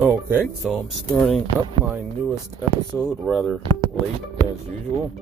Okay, so I'm starting up my newest episode rather late as usual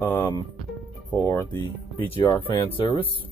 um, for the BGR fan service.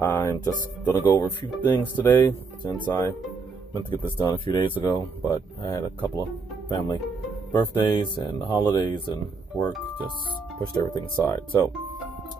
I'm just going to go over a few things today since I meant to get this done a few days ago, but I had a couple of family birthdays and holidays and work just pushed everything aside. So,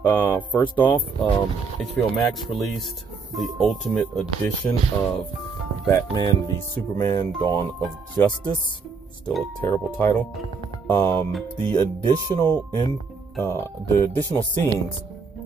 uh, first off, um, HBO Max released the Ultimate Edition of Batman v Superman Dawn of Justice. Still a terrible title. Um, the additional in uh, the additional scenes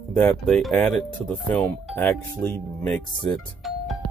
that they added to the film actually makes it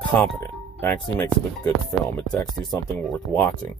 competent. Actually makes it a good film. It's actually something worth watching.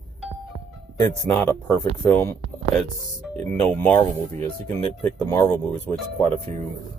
It's not a perfect film. It's no Marvel movie is. You can nitpick the Marvel movies, which quite a few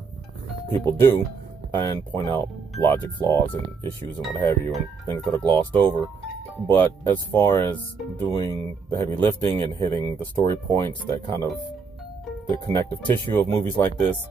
people do, and point out logic flaws and issues and what have you, and things that are glossed over. But as far as doing the heavy lifting and hitting the story points that kind of the connective tissue of movies like this,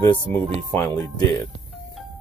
this movie finally did.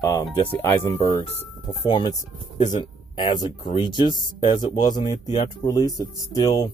Um, Jesse Eisenberg's performance isn't as egregious as it was in the theatrical release. It's still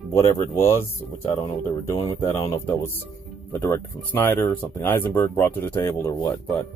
whatever it was, which I don't know what they were doing with that. I don't know if that was a director from Snyder or something Eisenberg brought to the table or what, but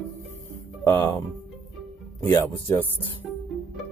um, yeah, it was just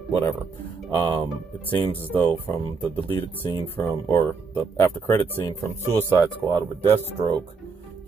whatever. Um, it seems as though from the deleted scene from, or the after credit scene from Suicide Squad with Deathstroke,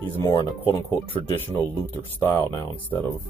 he's more in a quote unquote traditional Luthor style now instead of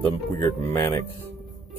the weird manic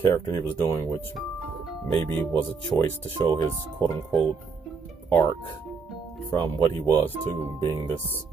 character he was doing, which maybe was a choice to show his quote unquote arc from what he was to being this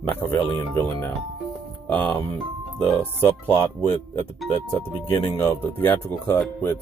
Machiavellian villain now. Um, the subplot with at the, that's at the beginning of the theatrical cut with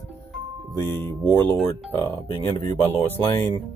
the warlord uh, being interviewed by Lois Lane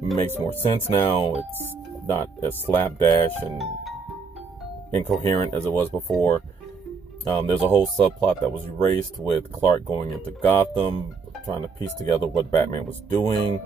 makes more sense now. It's not as slapdash and incoherent as it was before. Um, there's a whole subplot that was erased with Clark going into Gotham, trying to piece together what Batman was doing.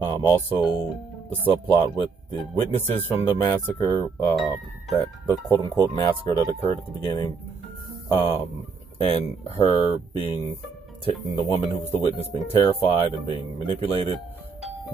Um, also, the subplot with the witnesses from the massacre, uh, that the quote unquote massacre that occurred at the beginning, um, and her being t- the woman who was the witness being terrified and being manipulated.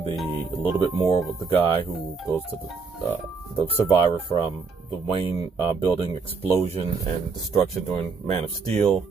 The a little bit more with the guy who goes to the uh, the survivor from the Wayne uh, building explosion and destruction during Man of Steel.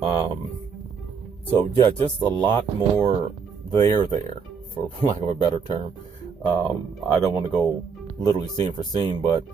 Um, so yeah, just a lot more there there, for lack of a better term. Um, I don't want to go literally scene for scene, but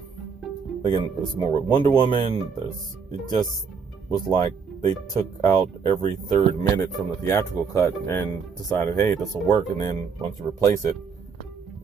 again, there's more with Wonder Woman. There's it just was like they took out every third minute from the theatrical cut and decided, hey, this will work. And then once you replace it,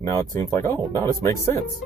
now it seems like, oh, now this makes sense.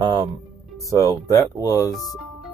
Um, so that was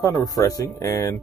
kind of refreshing. And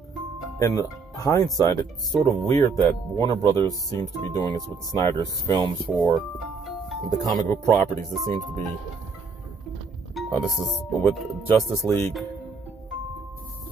in hindsight, it's sort of weird that Warner Brothers seems to be doing this with Snyder's films for the comic book properties. This seems to be, uh, this is with Justice League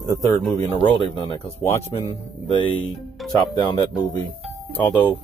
the third movie in a row they've done that because Watchmen they chopped down that movie, although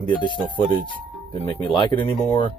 the additional footage didn't make me like it anymore.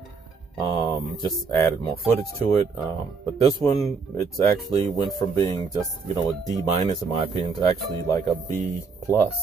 Um, just added more footage to it. Um, but this one, it's actually went from being just you know a D minus in my opinion to actually like a B plus.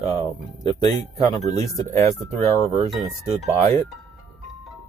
Um, if they kind of released it as the three hour version and stood by it,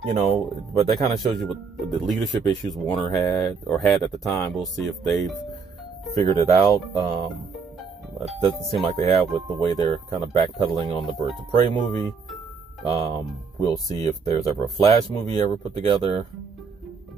you know, but that kind of shows you what the leadership issues Warner had or had at the time. We'll see if they've figured it out. Um, it doesn't seem like they have with the way they're kind of backpedaling on the Birds of Prey movie. Um, we'll see if there's ever a Flash movie ever put together.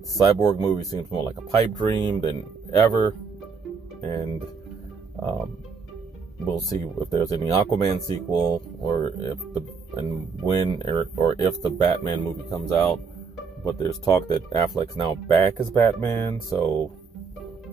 The Cyborg movie seems more like a pipe dream than ever. And um, we'll see if there's any Aquaman sequel or if the and when or, or if the Batman movie comes out. But there's talk that Affleck's now back as Batman, so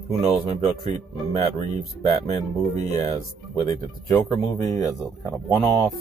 who knows? Maybe they'll treat Matt Reeves' Batman movie as where they did the Joker movie as a kind of one-off.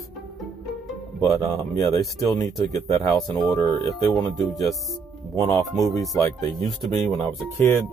But um, yeah, they still need to get that house in order if they want to do just one-off movies like they used to be when I was a kid,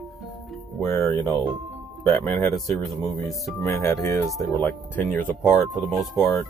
where you know Batman had a series of movies, Superman had his. They were like ten years apart for the most part.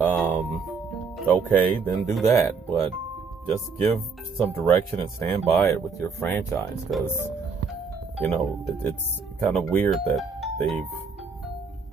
Um, okay, then do that, but just give some direction and stand by it with your franchise because you know, it, it's kind of weird that they've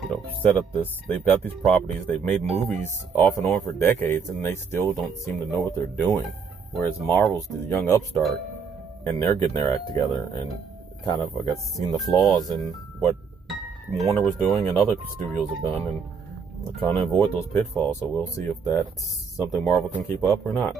you know, set up this. They've got these properties. They've made movies off and on for decades, and they still don't seem to know what they're doing. Whereas Marvel's the young upstart, and they're getting their act together and kind of, I guess, seen the flaws in what Warner was doing and other studios have done, and trying to avoid those pitfalls. So we'll see if that's something Marvel can keep up or not.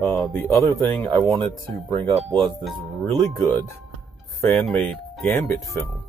Uh, the other thing I wanted to bring up was this really good fan-made Gambit film.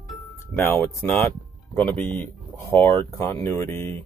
Now it's not going to be hard continuity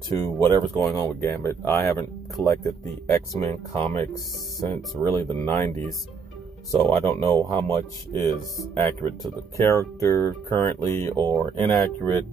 to whatever's going on with Gambit. I haven't collected the X Men comics since really the 90s, so I don't know how much is accurate to the character currently or inaccurate.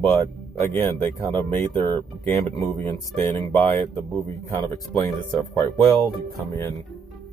But again, they kind of made their Gambit movie and standing by it. The movie kind of explains itself quite well. You come in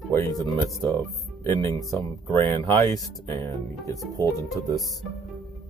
where he's in the midst of ending some grand heist and he gets pulled into this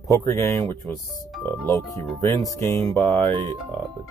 poker game, which was a low key revenge scheme by uh, the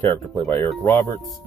character played by Eric Roberts.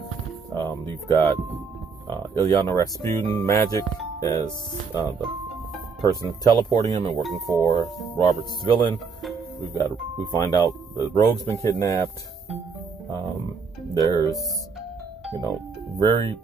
Um, you've got uh, Illyana Rasputin, Magik, as uh, the person teleporting him and working for Roberts' villain. We've got we find out the rogue's been kidnapped. Um, there's you know very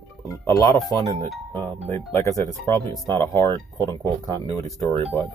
a lot of fun in it. Um, they, like I said, it's probably it's not a hard quote unquote continuity story, but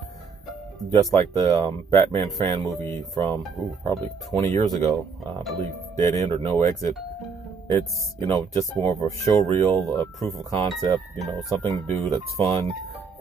just like the um, Batman fan movie from ooh, probably 20 years ago, uh, I believe Dead End or No Exit. It's you know just more of a show reel, a proof of concept, you know something to do that's fun.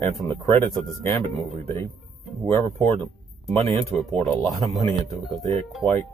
And from the credits of this Gambit movie, they whoever poured money into it poured a lot of money into it because they had quite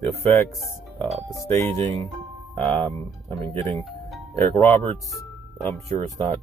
the effects, uh, the staging. Um, I mean, getting Eric Roberts, I'm sure it's not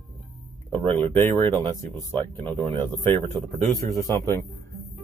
a regular day rate unless he was like you know doing it as a favor to the producers or something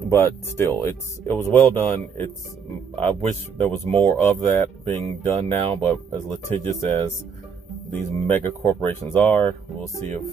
but still it's it was well done it's i wish there was more of that being done now but as litigious as these mega corporations are we'll see if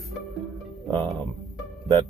um, that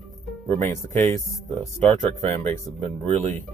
remains the case the star trek fan base has been really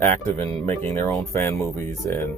active in making their own fan movies and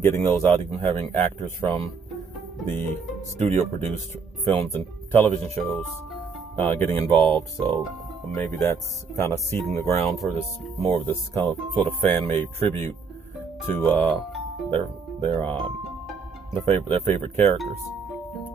getting those out even having actors from the studio produced films and television shows uh, getting involved. So maybe that's kind of seeding the ground for this more of this kind of sort of fan made tribute to uh, their their um, their favorite their favorite characters.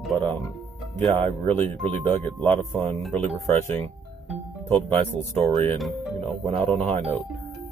But um, yeah, I really really dug it. A lot of fun, really refreshing. Told a nice little story, and you know went out on a high note.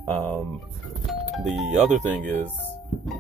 Um, the other thing is,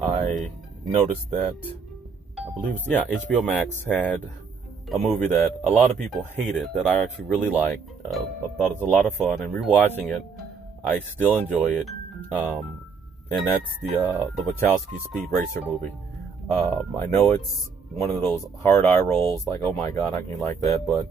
I noticed that I believe, yeah, HBO Max had a movie that a lot of people hated that I actually really liked. Uh, I thought it was a lot of fun, and rewatching it, I still enjoy it. Um, and that's the uh, the Wachowski Speed Racer movie. Um, I know it's one of those hard eye rolls, like oh my god, I can like that, but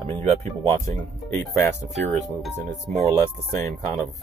I mean, you got people watching eight Fast and Furious movies, and it's more or less the same kind of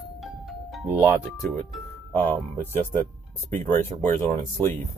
logic to it. Um, it's just that Speed Racer wears it on his sleeve.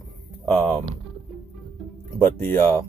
Um, but the uh,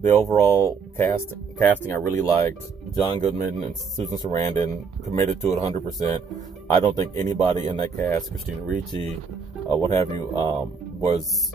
the overall cast casting I really liked. John Goodman and Susan Sarandon committed to it 100%. I don't think anybody in that cast, Christina Ricci, uh, what have you, um, was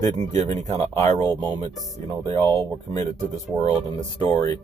didn't give any kind of eye roll moments. You know, they all were committed to this world and this story,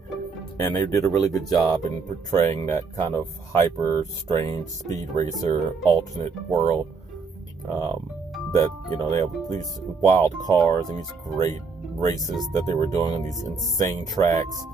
and they did a really good job in portraying that kind of hyper strange speed racer alternate world. Um, that you know they have these wild cars and these great races that they were doing on these insane tracks.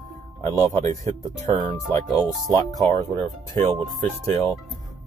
I love how they hit the turns like old slot cars, whatever, tail with fishtail,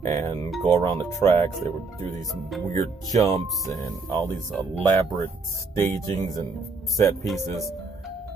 and go around the tracks. They would do these weird jumps and all these elaborate stagings and set pieces.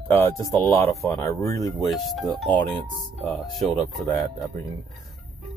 Uh, just a lot of fun. I really wish the audience uh, showed up for that. I mean,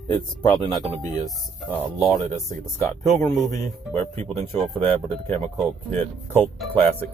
it's probably not going to be as uh, lauded as say the Scott Pilgrim movie, where people didn't show up for that, but it became a cult hit, cult classic.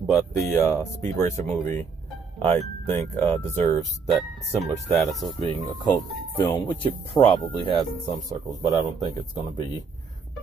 But the uh, Speed Racer movie, I think, uh, deserves that similar status of being a cult film, which it probably has in some circles, but I don't think it's going to be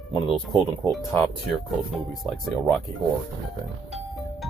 one of those quote unquote top tier cult movies like, say, a Rocky Horror kind of thing.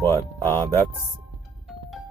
But uh, that's,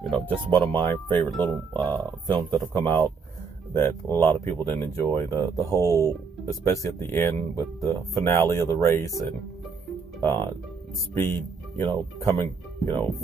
you know, just one of my favorite little uh, films that have come out that a lot of people didn't enjoy. The the whole, especially at the end with the finale of the race and uh, speed, you know, coming, you know,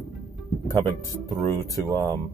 coming through to um,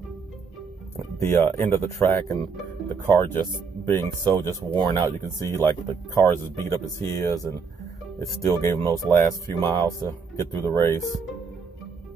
the uh, end of the track and the car just being so just worn out. You can see like the car is as beat up as he is, and it still gave him those last few miles to get through the race.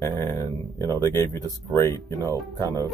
And you know they gave you this great, you know, kind of,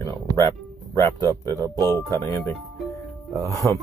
you know, wrapped wrapped up in a bow kind of ending. Um,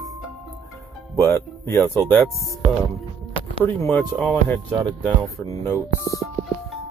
but yeah, so that's um, pretty much all I had jotted down for notes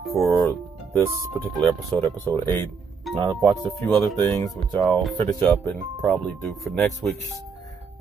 for this particular episode, episode eight. I've watched a few other things, which I'll finish up and probably do for next week's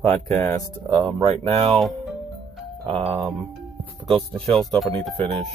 podcast. Um, right now, um, the Ghost in the Shell stuff I need to finish.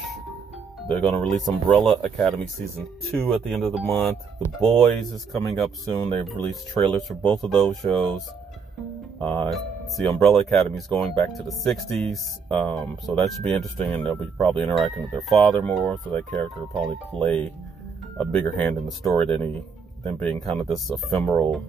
They're going to release Umbrella Academy season two at the end of the month. The Boys is coming up soon. They've released trailers for both of those shows. Uh, see, Umbrella Academy is going back to the 60s, um, so that should be interesting, and they'll be probably interacting with their father more, so that character will probably play a bigger hand in the story than he than being kind of this ephemeral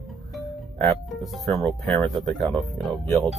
app this ephemeral parent that they kind of you know yelled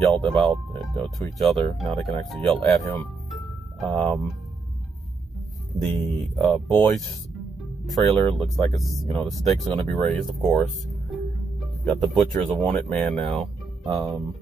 yelled about you know, to each other. Now they can actually yell at him. Um, the uh, boys trailer looks like it's you know the stakes are going to be raised of course. Got the butcher as a wanted man now um,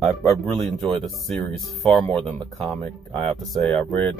I, I really enjoy the series far more than the comic i have to say i read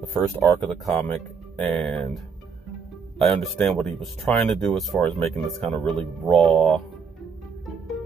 the first arc of the comic and I understand what he was trying to do as far as making this kind of really raw,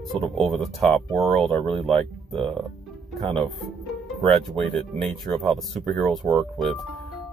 sort of over the top world. I really like the kind of graduated nature of how the superheroes work with,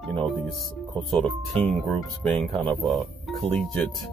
you know, these sort of team groups being kind of a collegiate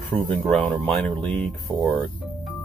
proving ground or minor league for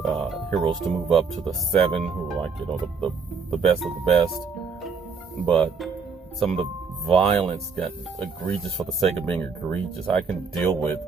uh, heroes to move up to the seven who are like, you know, the, the, the best of the best. But some of the violence got egregious for the sake of being egregious. I can deal with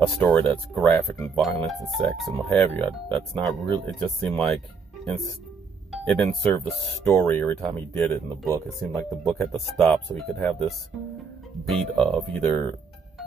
a story that's graphic and violence and sex and what have you. I, that's not real. It just seemed like it didn't serve the story every time he did it in the book. It seemed like the book had to stop so he could have this beat of either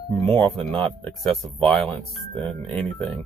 more often than not excessive violence than anything.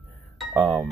Um,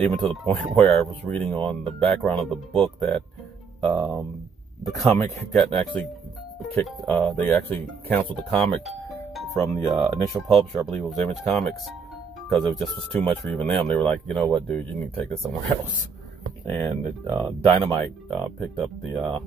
even to the point where I was reading on the background of the book that um, the comic got actually kicked. Uh, they actually canceled the comic from the uh, initial publisher. I believe it was Image Comics because it just was too much for even them. They were like, you know what, dude, you need to take this somewhere else. And uh, Dynamite uh, picked up the uh,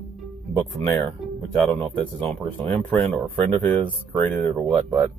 book from there, which I don't know if that's his own personal imprint or a friend of his created it or what, but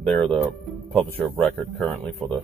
they're the publisher of record currently for the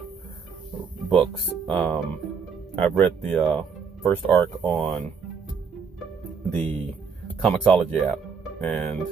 books. Um, I've read the uh, first arc on the Comixology app and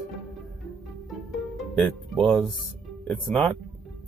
it was it's not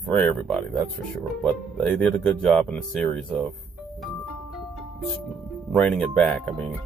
for everybody that's for sure but they did a good job in the series of reining it back i mean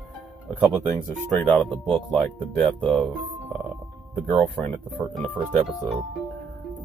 a couple of things are straight out of the book like the death of uh, the girlfriend at the fir- in the first episode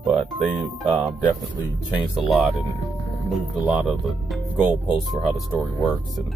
but they um, definitely changed a lot and moved a lot of the goalposts for how the story works and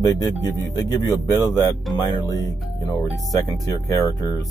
they did give you they give you a bit of that minor league, you know, or these second tier characters,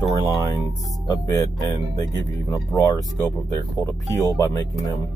storylines a bit, and they give you even a broader scope of their quote appeal by making them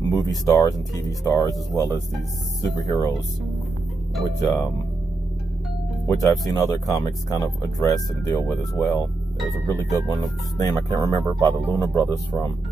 movie stars and TV stars as well as these superheroes, which um, which I've seen other comics kind of address and deal with as well. There's a really good one, whose name I can't remember, by the Luna Brothers from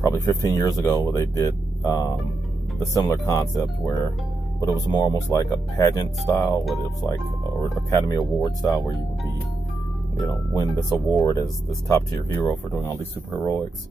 probably 15 years ago, where they did um, the similar concept where but it was more almost like a pageant style, where it was like or Academy Award style, where you would be, you know, win this award as this top tier hero for doing all these superheroics.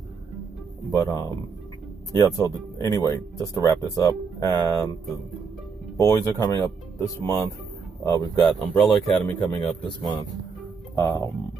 But um, yeah. So the, anyway, just to wrap this up, um, the boys are coming up this month. Uh, we've got Umbrella Academy coming up this month. Um,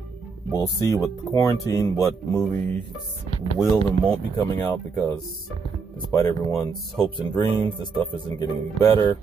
we'll see with quarantine what movies will and won't be coming out because despite everyone's hopes and dreams, this stuff isn't getting any better.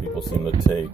People seem to take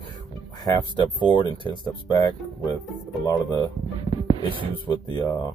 half step forward and 10 steps back with a lot of the issues with the uh,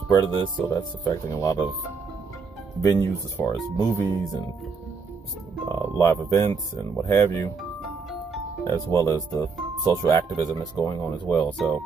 spread of this. So that's affecting a lot of venues as far as movies and uh, live events and what have you, as well as the social activism that's going on as well. So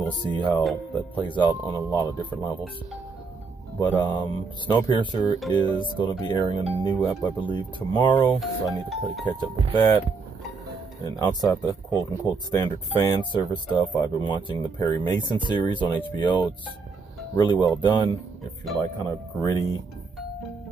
we'll see how that plays out on a lot of different levels. But um, Snowpiercer is going to be airing a new app, I believe, tomorrow. So I need to catch up with that. And outside the quote unquote standard fan service stuff, I've been watching the Perry Mason series on HBO. It's really well done. If you like kind of gritty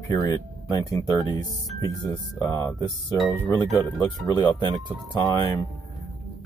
period 1930s pieces, uh, this show is really good. It looks really authentic to the time.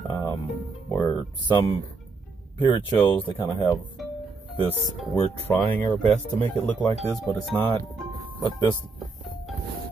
Um, where some period shows they kind of have this we're trying our best to make it look like this but it's not but this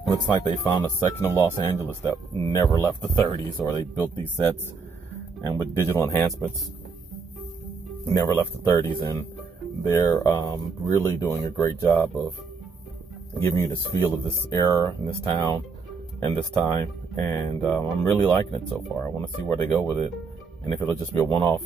looks like they found a section of los angeles that never left the 30s or they built these sets and with digital enhancements never left the 30s and they're um, really doing a great job of giving you this feel of this era in this town and this time and um, i'm really liking it so far. I want to see where they go with it and if it'll just be a one-off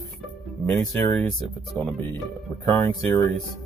miniseries if it's going to be a recurring series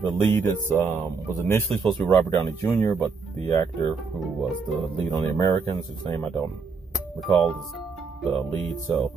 the lead is um, was initially supposed to be robert downey jr but the actor who was the lead on the americans whose name i don't recall is the lead so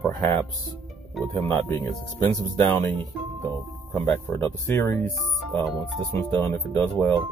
perhaps with him not being as expensive as Downey, they'll come back for another series uh, once this one's done, if it does well.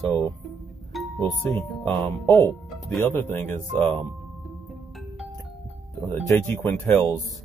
So we'll see. Um, oh, the other thing is um, J.G. Quintel's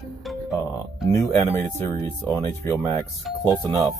uh, new animated series on HBO Max, Close Enough,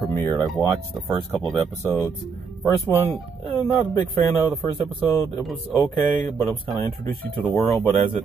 premiered. I've watched the first couple of episodes. First one, eh, not a big fan of. The first episode, it was okay, but it was kind of introduced you to the world. But as it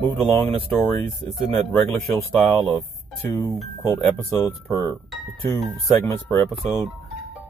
moved along in the stories. It's in that regular show style of two quote episodes per two segments per episode.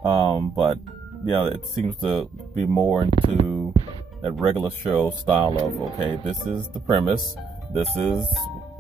Um, but yeah, it seems to be more into that regular show style of okay, this is the premise, this is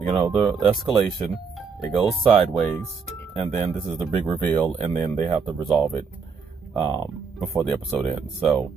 you know the escalation, it goes sideways, and then this is the big reveal, and then they have to resolve it um, before the episode ends. So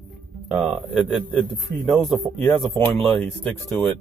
uh, it, it, it, he knows the he has a formula, he sticks to it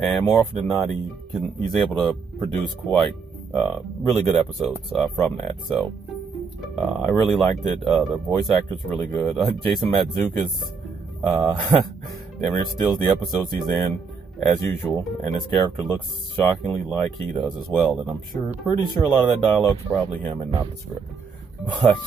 and more often than not, he can he's able to produce quite uh, really good episodes uh, from that. So uh, I really liked it. Uh, the voice actor's really good. Jason Mantzoukas, uh, near steals the episodes he's in as usual, and his character looks shockingly like he does as well. And I'm sure, pretty sure, a lot of that dialogue's probably him and not the script. But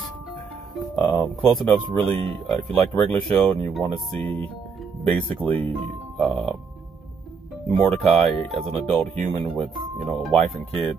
um, close enough's really, uh, if you like the regular show and you want to see basically uh, Mordecai as an adult human with, you know, a wife and kid,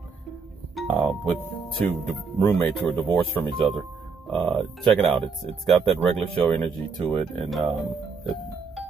uh, with two roommates who are divorced from each other. Uh, check it out. It's it's got that regular show energy to it, and um, it,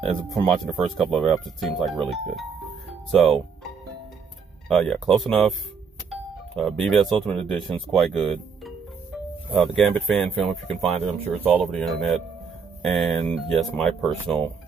as from watching the first couple of episodes, it seems like really good. So, uh, yeah, close enough. Uh, BVS Ultimate Edition is quite good. Uh, the Gambit fan film, if you can find it, I'm sure it's all over the internet. And yes, my personal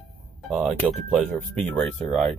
uh, guilty pleasure of Speed Racer. I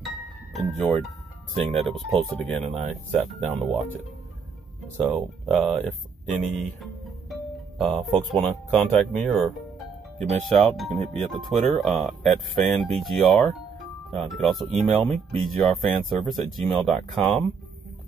enjoyed seeing that it was posted again, and I sat down to watch it. So, uh, if any uh, folks want to contact me or give me a shout, you can hit me at the Twitter uh, at fanbgr. Uh, you can also email me, bgrfanservice at gmail.com.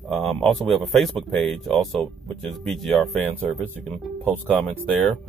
Um, also, we have a Facebook page, also, which is BGR Fan Service. You can post comments there,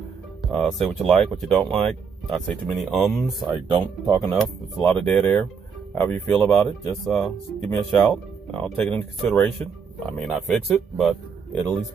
uh, say what you like, what you don't like. I say too many ums. I don't talk enough. It's a lot of dead air however you feel about it, just uh, give me a shout. I'll take it into consideration. I may not fix it, but it'll at least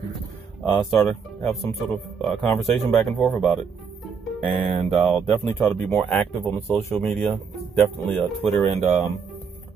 uh, start to have some sort of uh, conversation back and forth about it. And I'll definitely try to be more active on the social media. Definitely uh, Twitter and um,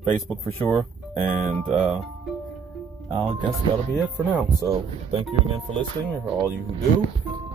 Facebook for sure. And uh, I guess that'll be it for now. So thank you again for listening, for all you who do.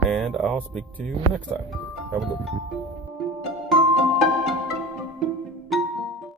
And I'll speak to you next time. Have a good one.